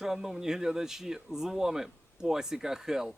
Шановні глядачі, з вами Пасіка Хелп.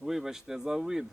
Вибачте за вид,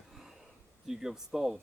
тільки встав.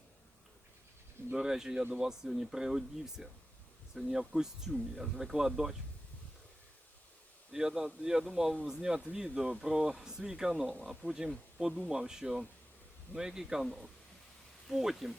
До речі, я до вас сьогодні приодівся. Сьогодні я в костюмі, я ж викладач. Я, я думав зняти відео про свій канал, а потім подумав, що ну який канал? Потім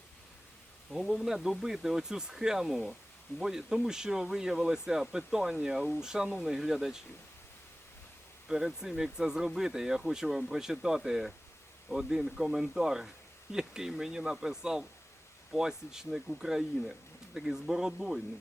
головне добити оцю схему, бо, тому що виявилося питання у шановних глядачів. Перед цим як це зробити, я хочу вам прочитати один коментар, який мені написав пасічник України. Такий з бородою.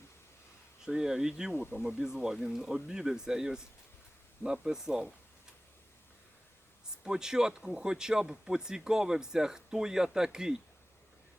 Що я ідіотом обізвав. Він обідався і ось написав. Спочатку хоча б поцікавився, хто я такий.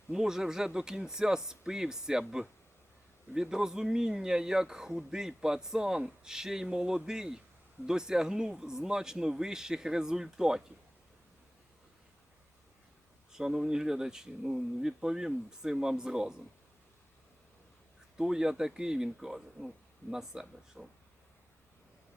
Може, вже до кінця спився б. Від розуміння, як худий пацан, ще й молодий, досягнув значно вищих результатів. Шановні глядачі, ну відповім всім вам зразу. Хто я такий, він каже. Ну, на себе що.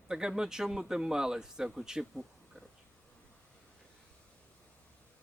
Таке, ну чому ти мелеш всяку чепуху, коротше.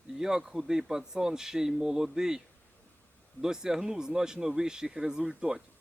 Як худий пацан, ще й молодий, досягнув значно вищих результатів.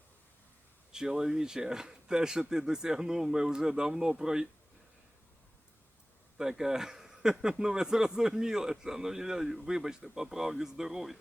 Чоловіче, те, що ти досягнув, ми вже давно про. Таке. Ну ви зрозуміли, шановні, вибачте, поправлю здоров'я.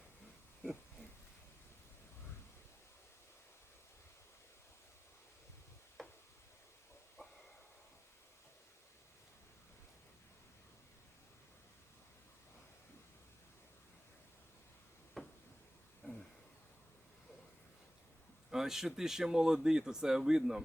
А що ти ще молодий, то це видно.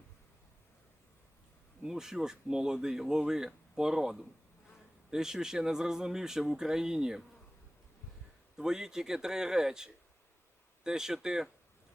Ну що ж, молодий, лови породу. Ти що ще не зрозумів, що в Україні твої тільки три речі. Те, що ти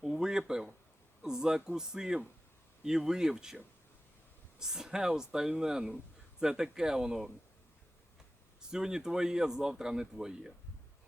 випив, закусив і вивчив. Все остальне, ну, це таке воно. Сьогодні твоє, завтра не твоє.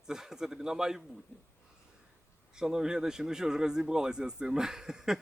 Це, це тобі на майбутнє. Шановні глядачі, ну що ж, розібралися з цим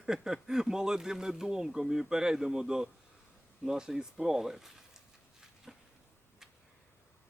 молодим недумком і перейдемо до нашої справи.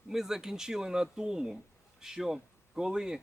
Ми закінчили на тому, що коли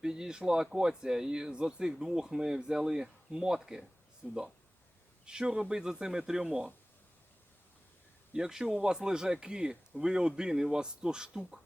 підійшла коця і з оцих двох ми взяли мотки сюди. Що робити з цими трьома? Якщо у вас лежаки, ви один і у вас 100 штук,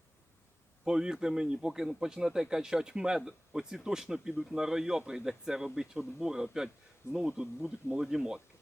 повірте мені, поки почнете качати мед, оці точно підуть на райо, прийдеться робити отбори, опять знову тут будуть молоді мотки.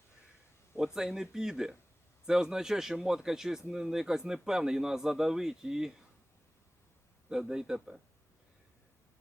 Оцей не піде. Це означає, що мотка щось не якась непевна, і нас задавить і т.д. і т.п.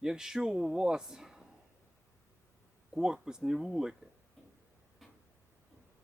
Якщо у вас корпусні вулики,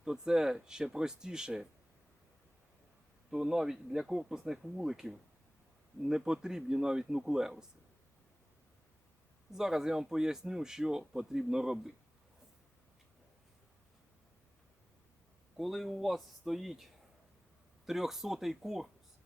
то це ще простіше, то навіть для корпусних вуликів не потрібні навіть нуклеуси. Зараз я вам поясню, що потрібно робити. Коли у вас стоїть 300 корпус,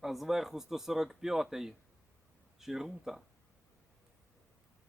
а зверху 145 чи рута,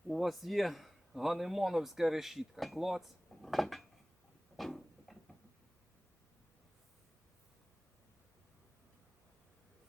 у вас є ганемоновська решітка. Клац.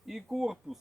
І корпус,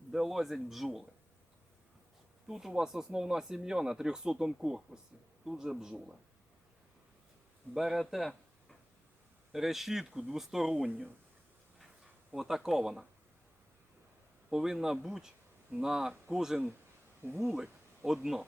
де лазять бджоли. Тут у вас основна сім'я на 300 корпусі. Тут же бджоли. Берете решітку двосторонню. Отака вона. Повинна бути на кожен вулик одна.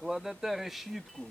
Кладете решітку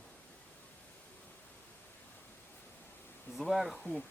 зверху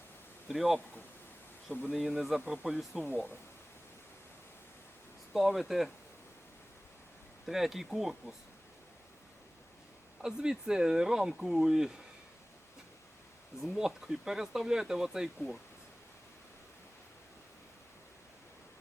трьопку, щоб вони її не запрополісували. Ставите третій корпус. А звідси рамку і з моткою переставляєте в оцей корпус.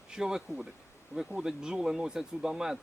Що виходить? Виходить, бджоли носять сюди мед,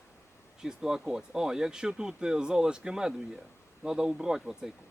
чисто акоць. А, якщо тут е, залишки меду є, треба убрати в оцей корпус.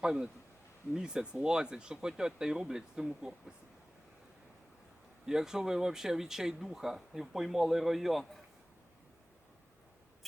Хай вони місяць лазять, що хочуть, та й роблять в цьому корпусі. Якщо ви взагалі відчай духа і впоймали роя,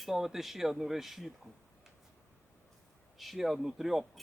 ставите ще одну решітку, ще одну трьопку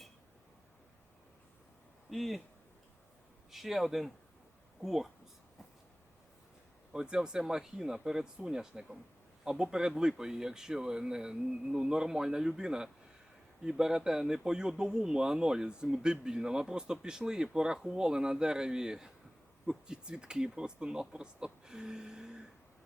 і ще один корпус. Оця вся махіна перед соняшником або перед липою, якщо ви не ну, нормальна людина і берете не по йодовому аналізу, цьому дебільному, а просто пішли і порахували на дереві ті цвітки просто-напросто.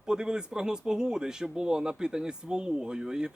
Подивились прогноз погоди, що було напитаність вологою, і,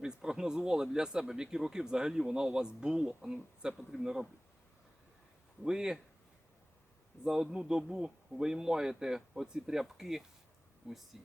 і спрогнозували для себе, в які роки взагалі вона у вас була. Ну, Це потрібно робити. Ви за одну добу виймаєте оці тряпки усі.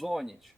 За ніч.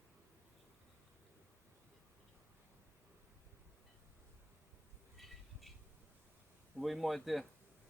Виймаєте,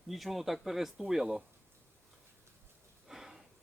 ніч воно так перестояло.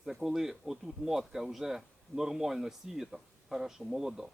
Це коли отут мотка вже нормально сієта, хорошо, молодо,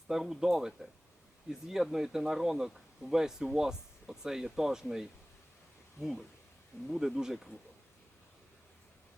Стару довите і з'єднуєте на ронок весь у вас оцей етажний вулик. Буде дуже круто.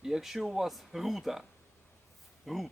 І якщо у вас рута, рут,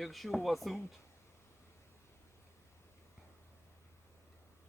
якщо у вас рут,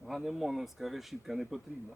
ганемоновська решітка не потрібна.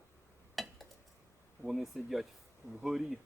Вони сидять вгорі.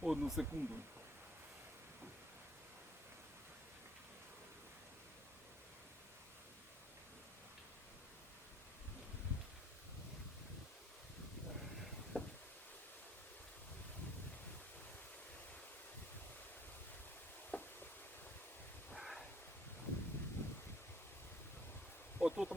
Одну секунду.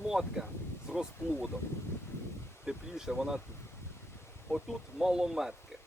Отут мотка з розплодом. Тепліше вона тут. Отут малометки.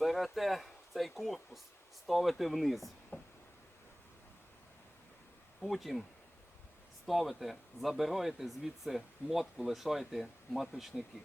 Берете цей корпус, ставите вниз. Потім ставите, забираєте звідси мотку, лишаєте маточники.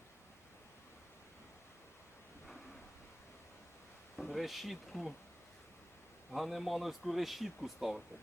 Решітку, ганемановську решітку ставите.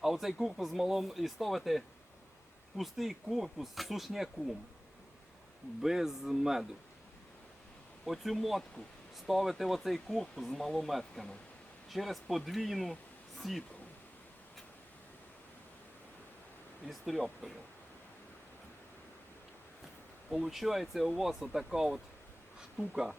А оцей корпус малом і ставите пустий корпус сушняком без меду. Оцю мотку ставите в оцей корпус з малометками через подвійну сітку із трьопкою. Получається у вас отака от штука.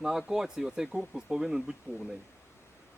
На акації оцей корпус повинен бути повний.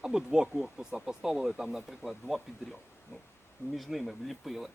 Або два корпуса поставили там, наприклад, два підряд. Ну, між ними вліпили.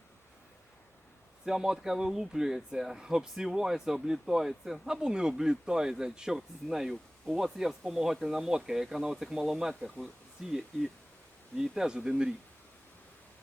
Ця матка вилуплюється, обсівається, облітається, або не облітається, чорт з нею. У вас є вспомагательна мотка, яка на оцих малометках сіє і їй теж один рік.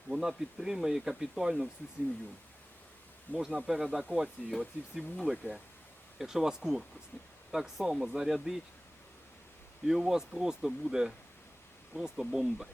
Вона підтримує капітально всю сім'ю. Можна перед акоцією оці всі вулики, якщо у вас корпусні, так само зарядить. І у вас просто буде просто бомбей.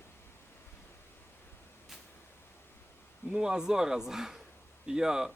Ну а зараз я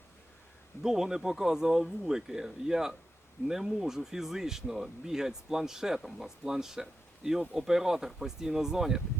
довго не показував вулики. Я не можу фізично бігати з планшетом, у нас планшет. І оператор постійно зайнятий.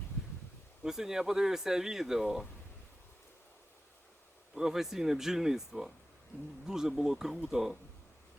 Ну, сьогодні я подивився відео. Професійне бджільництво. Дуже було круто.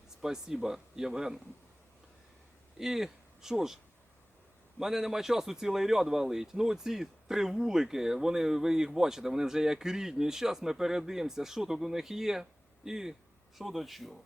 Спасіба Євгену. І що ж, в мене нема часу цілий ряд валить. Ну ці три вулики, вони, ви їх бачите, вони вже як рідні. Зараз ми передивимося, що тут у них є і що до чого.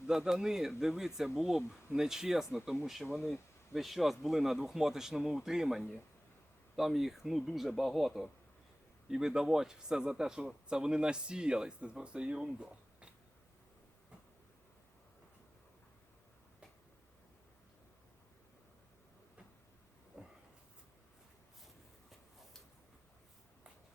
Дадани дивитися було б нечесно, тому що вони весь час були на двохматочному утриманні. Там їх ну, дуже багато і видавати все за те, що це вони насіялись, це просто ерунда.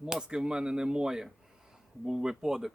Моски в мене немає. Був випадок.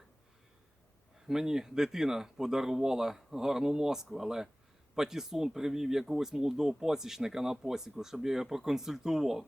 Мені дитина подарувала гарну мозку, але Патісун привів якогось молодого посічника на посіку, щоб я його проконсультував.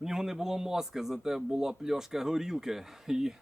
В нього не було маски, зате була пляшка горілки. І...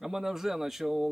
А мене вже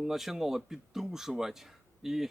починало підтрушувати. І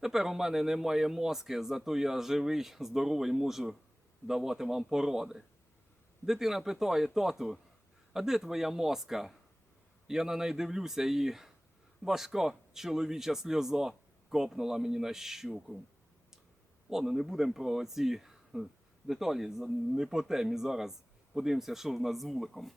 тепер у мене немає маски, зато я живий, здоровий, можу давати вам поради. Дитина питає, тату, а де твоя мозка? Я на неї дивлюся і важка чоловіча сльоза копнула мені на щуку. Ладно, не будемо про ці е, деталі, не по темі зараз. Подивимося, що в нас з вуликом.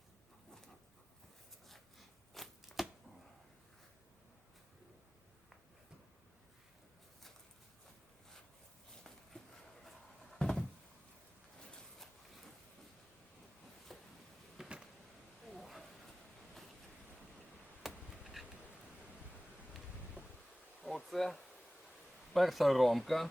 Перша ромка.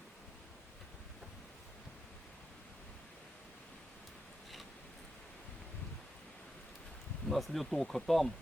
У нас люток там.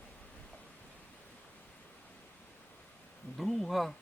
Друга.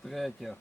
Третя.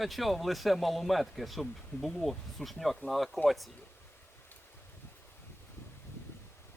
Качав лише малометки, щоб було сушняк на акацію.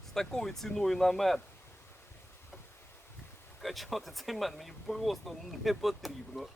З такою ціною на мед. Качати цей мед мені просто не потрібно.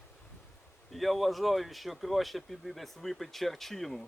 Я вважаю, що краще піди десь випити черчину.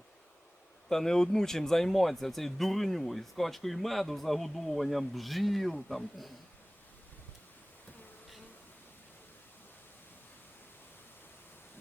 Та не одну чим займатися цей дурню із качкою меду, загодованням бжіл там.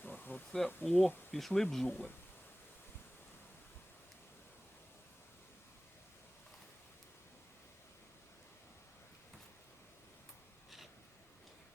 Так, оце, о, пішли бджоли.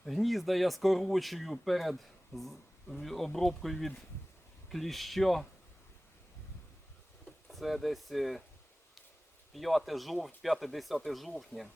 Гнізда я скорочую перед обробкою від кліща. Це десь 5 жовтня, 5-10 жовтня.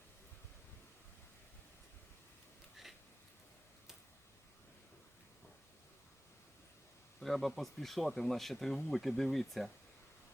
Треба поспішати, в нас ще три вулики дивиться.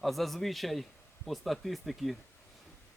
А зазвичай по статистиці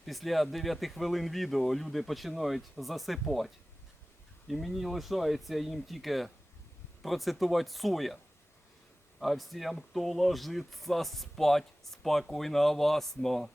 після 9 хвилин відео люди починають засипати. І мені лишається їм тільки процитувати Соя. А всем, кто ложится спать, спокойно во сна.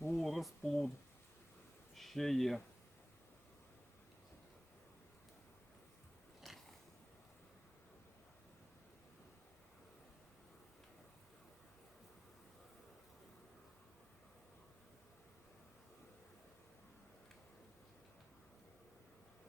О, розплуд. Ще є.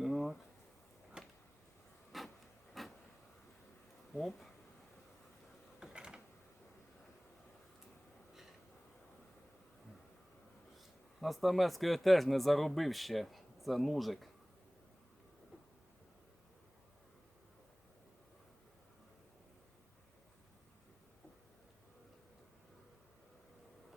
Так. Оп. На теж не заробив ще. Це нужик.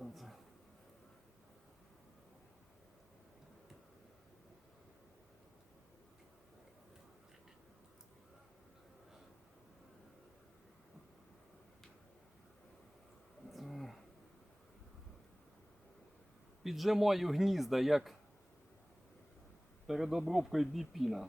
Оце. Піджимаю гнізда, як перед обробкою біпіна.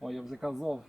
О, я вже казав.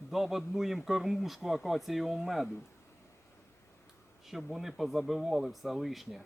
Дав їм кормушку акацієвого меду, щоб вони позабивали все лишнє.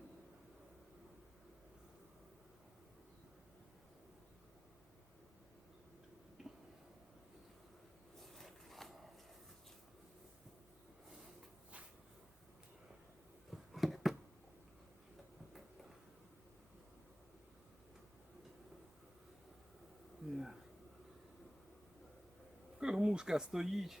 Кормушка стоїть.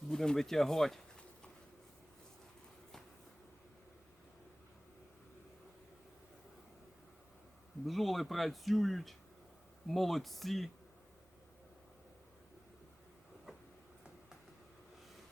Будемо витягати. Бджоли працюють, молодці.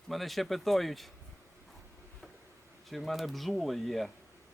Мене ще питають, чи в мене бджоли є,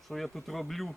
що я тут роблю.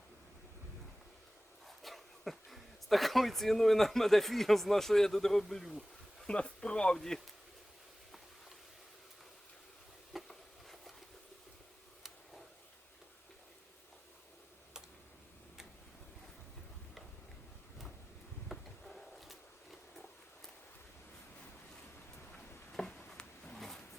З такою ціною на фігозна, що я тут роблю. Насправді.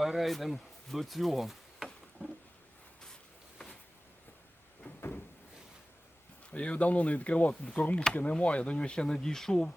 Перейдемо до цього. Я його давно не відкривав, тут кормушки немає, до нього ще не дійшов.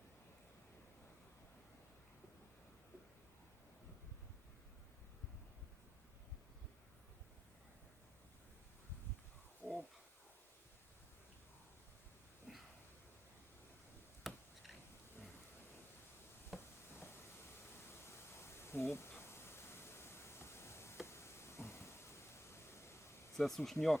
Це сушняк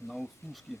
на усушки.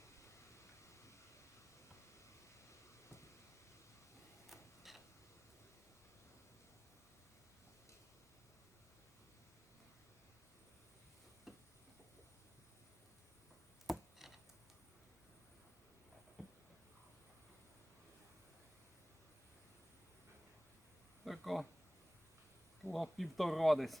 Кіло півтора десь.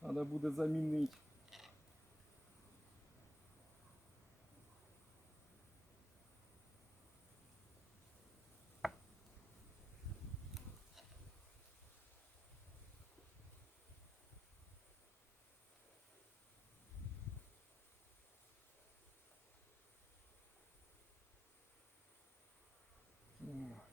Треба буде замінити.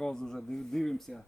Роз уже дивимося.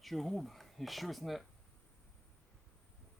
Чого і щось не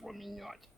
поміняти.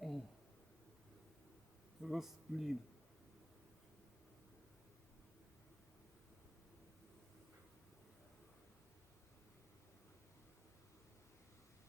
О. Розплід.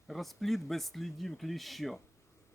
Розплід без слідів кліщо.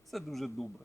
Це дуже добре.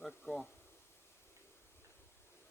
Така.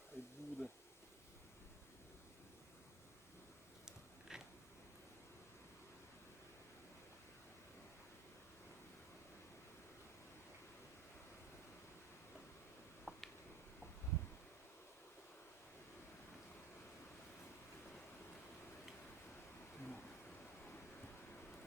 Хай буде.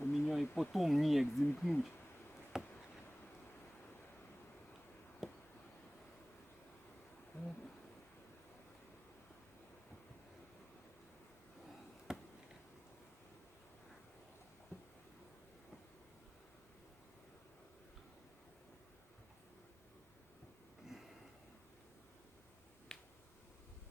У меня и потом не зимкнуть.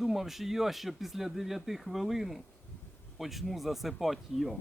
Думав що я, що після 9 хвилин почну засипати я.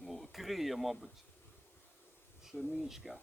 Ну, криє, мабуть, пшеничка.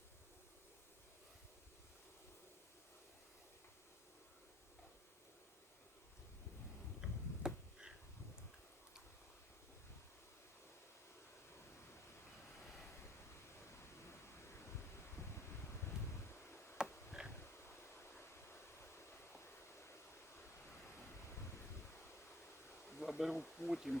Заберу потім.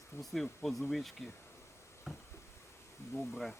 Струсив по звички. Добре.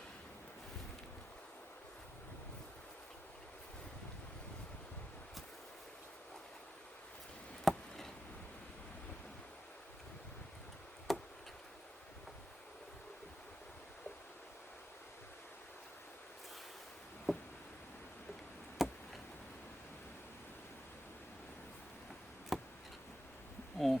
on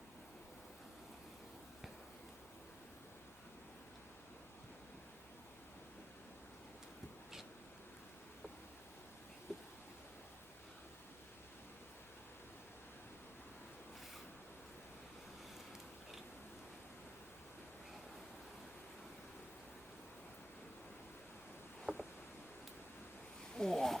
О. О.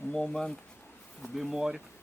Момент димарь. О,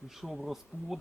пішов розплод.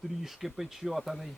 Трішки печатаний.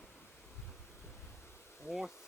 Ось.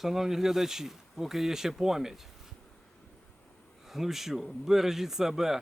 Шановні глядачі, поки є ще пам'ять. Ну що, бережіть себе,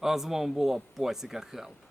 а з вами була Пасіка Хелп.